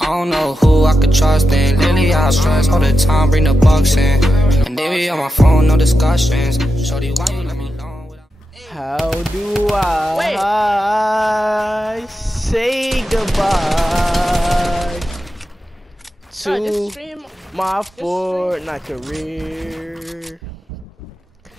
I don't know who I could trust in. Lately I stress all the time, bring the bucks in. And they be on my phone, no discussions. Shorty, why you let me alone How do I say goodbye Bro, this to stream, my Fortnite career?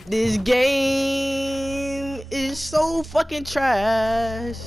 This game is so fucking trash,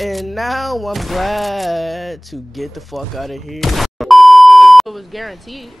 and now I'm glad to get the fuck out of here. it was guaranteed.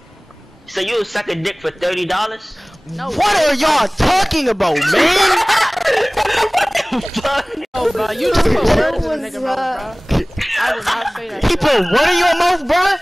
So you suck a dick for thirty dollars? No. What are y'all talking about, man? fuck Oh, bro, you just put words in a nigga mouth, bro. I did not say that. He put what in your mouth, bruh?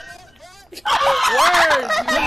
Words, you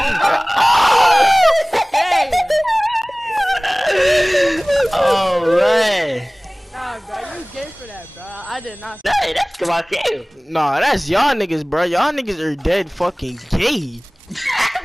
Alright. Nah, bro, you gay for that, bro. I did not say Hey, that's come on you. Nah, that's y'all niggas, bro. Y'all niggas are dead fucking gay.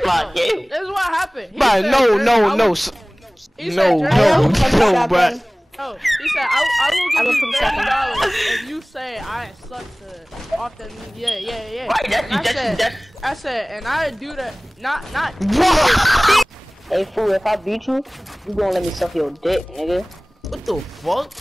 Come on you. This is what happened. He Bruh, said, no, Drake, no, I no, he said, no, Drake, no, I no, bruh. No, he said, I, I will give you thirty dollars if you say I suck the off the yeah yeah yeah. Right, that's- I that's- said, that's- I said, and I do that, not not. What? Hey fool, if I beat you, you gonna let me suck your dick, nigga. What the fuck?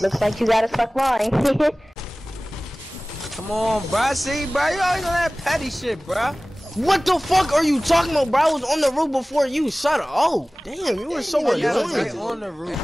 Looks like you gotta suck mine. Come on, bruh. See, bruh, you always on that petty shit, bruh. What the fuck are you talking about, bro? I was on the roof before you. Shut up. Oh, damn, you were so You was right annoying. on the roof.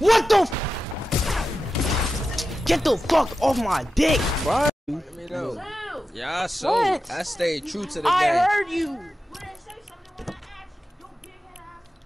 What the? F Get the fuck off my dick, bro. Let me know. Yeah, so What? I stayed true to the I game. I heard you.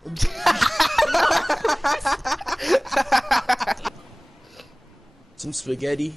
Some spaghetti.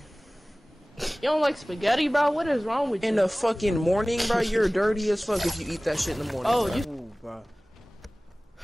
You don't like spaghetti, bro? What is wrong with In you? In the fucking morning, bro, you're dirty as fuck if you eat that shit in the morning. Oh, bro. you Ooh, bro.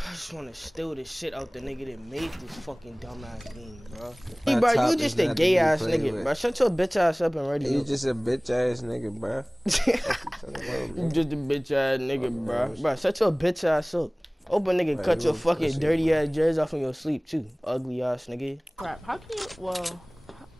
I just wanna steal the shit out the nigga that made this fucking dumbass game, bro. Hey, bro, you just a gay ass nigga, with. bro. Shut your bitch ass up and ready. You just a bitch ass nigga, bro. You just a bitch ass nigga, bro. Bro, shut your bitch ass up. Open nigga, Right, cut your you a fucking pussy. dirty ass dreads off in your sleep too. Ugly ass nigga. crap. How can you? Well,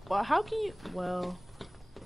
well, how can you? Well,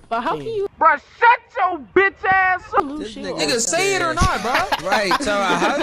but how can you? Bro, shut your bitch ass up. Nigga- Nigga, say it or not, bro. Right, tell how.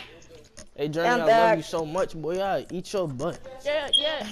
Hey, Journey, I'm I love you so much, boy. I eat your butt. Yeah, yeah.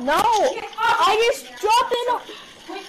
no! I just dropped it.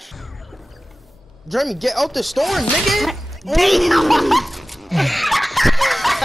Jeremy, get out the storm, nigga.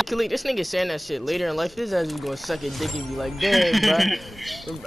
Khalid, this nigga saying that shit later in life. His ass is gonna suck a dick and be like, damn, bro.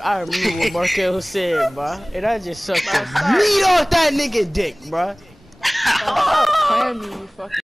I remember what Markel said, bro. And I just sucked the meat off that nigga dick, bro. Stop playing me, you fucking.